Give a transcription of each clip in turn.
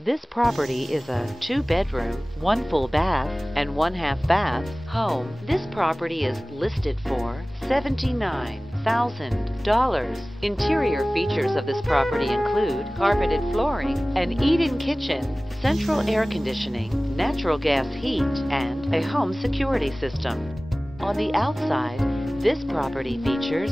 This property is a two-bedroom, one full bath, and one half bath home. This property is listed for $79,000. Interior features of this property include carpeted flooring, an eat-in kitchen, central air conditioning, natural gas heat, and a home security system. On the outside, this property features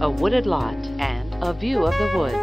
a wooded lot and a view of the woods.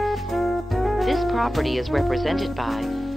This property is represented by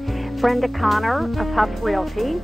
Brenda Conner of Huff Realty.